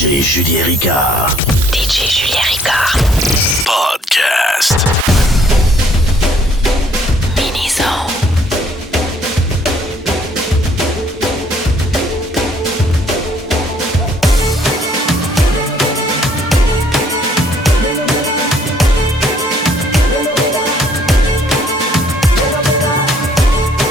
DJ Julien Ricard. DJ Julien Ricard.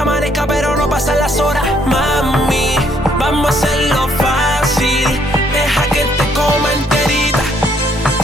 amanezca, pero no pasan las horas. Mami, vamos a hacerlo fácil. Deja que te coma enterita.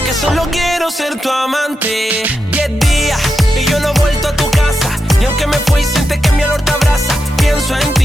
Que solo quiero ser tu amante. Diez días y yo no he vuelto a tu casa. Y aunque me fui, siente que mi olor te abraza. Pienso en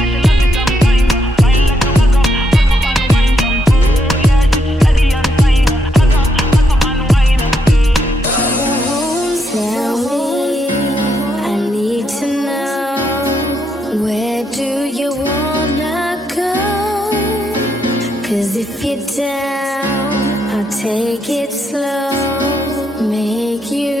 you.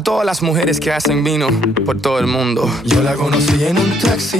A todas las mujeres que hacen vino por todo el mundo. Yo la conocí en un taxi,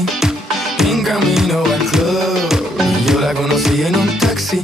en camino al club. Yo la conocí en un taxi.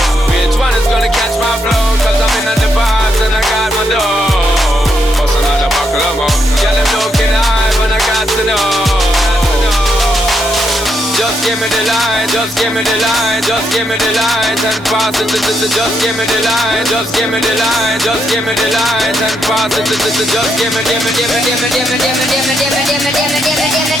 Me the light, just give me the light and pass it. Just give me the light, just give me the light, just give me the light and pass it. Just give me, give me, give me, give me, give me, give me, give me, give me, give me, give me, give me.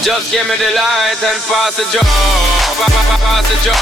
Just give me the light and pass the job. Pass the job.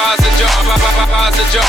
Pass the job. Pass the job.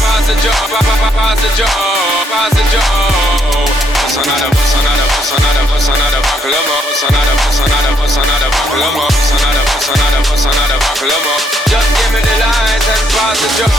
Pass the job. Pass the job. Pass the job. Bust another, bust another, bust another, bust another buckle more sonada, sonada, sonada, buckle up, sonada, sonada, sonada, buckle up. Just give me the lights and pass the job,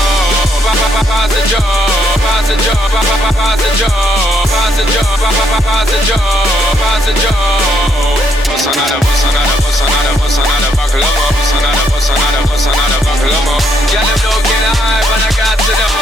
pass the job, pass the job, pass the job, pass the job, pass the job, pass the job. Sonada, sonada, sonada, sonada, buckle up, sonada, sonada, sonada, buckle up. Yeah, them looking high, but I got to know.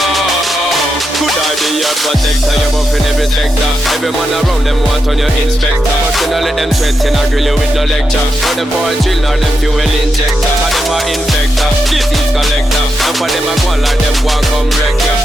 Could I be your protector? You're buffing every sector. Every man around them want on your inspector, but you know let them sweat threaten, I grill you with no lecture. For the poor children, them fuel injector. For them are infector, disease collector. And for them, I go like them walk come wreck you.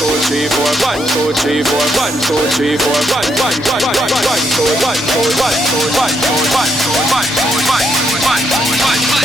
two, three, four, one, two, three, four, one, two, three, four, one, one, one, one, one, one, two, one, two, one, two, one, two, one, two, one, two, one, one, one, one.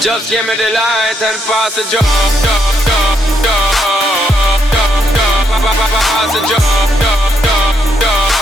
Just give me the light and pass the job, job, job, job, job, job, pass the job, job, job, job,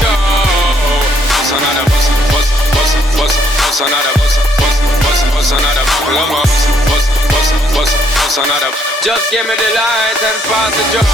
job. Bust another, bust, bust, bust, bust, bust another, bust, bust, bust, bust another. Pull 'em up, bust. Just give me the light and pass the job,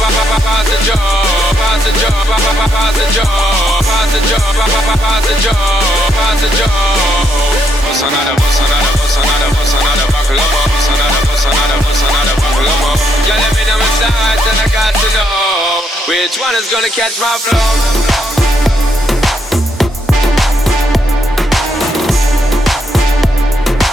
pass the job, pass the job, pass the job, pass the job, pass the job, pass the job. Bust another, bust another, bust another, bust another buckle of bust another, bust another, bust another buckle of You let me know my sight and I got to know. Which one is gonna catch my flow.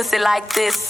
Pussy like this.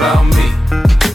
about me,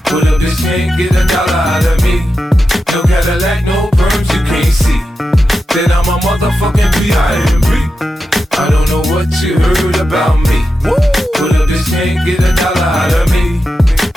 but a bitch can't get a dollar out of me. No Cadillac, no perms, you can't see. Then I'm a motherfucking P.I.M.P. I don't know what you heard about me, but a bitch can't get a dollar out of me.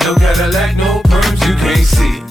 No Cadillac, no perms, you can't see.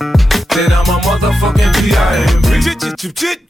Then I'm a motherfucking P.I.M.P.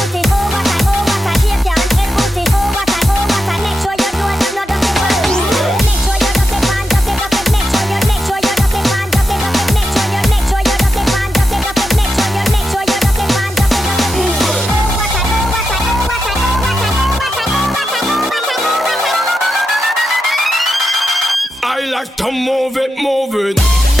over.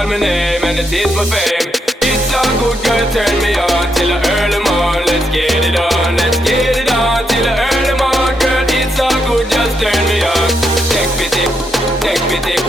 call my name and it is my fame. It's a good girl, turn me on till the early morn. Let's get it on, let's get it on till the early morn, girl. It's a good, just turn me on. Take me deep, take me deep,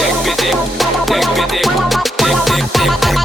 take me deep, take me deep, take, take, take, take.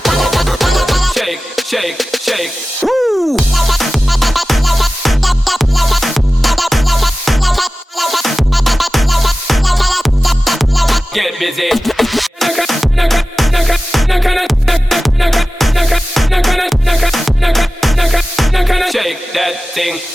Shake, shake.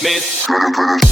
miss.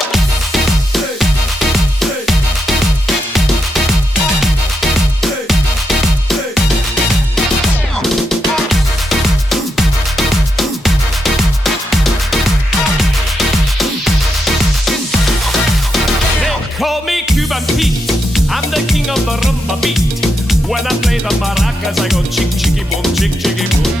as I go chick chicky boom, chick chicky boom.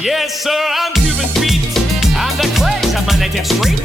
Yes, sir, I'm Cuban feet. I'm the craze of my native street.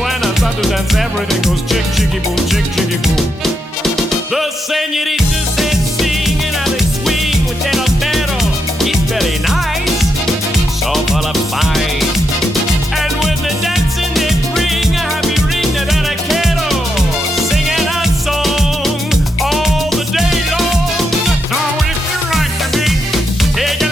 When I start to dance, everything goes chick chicky boom, chick chicky boom. The señorita says. see.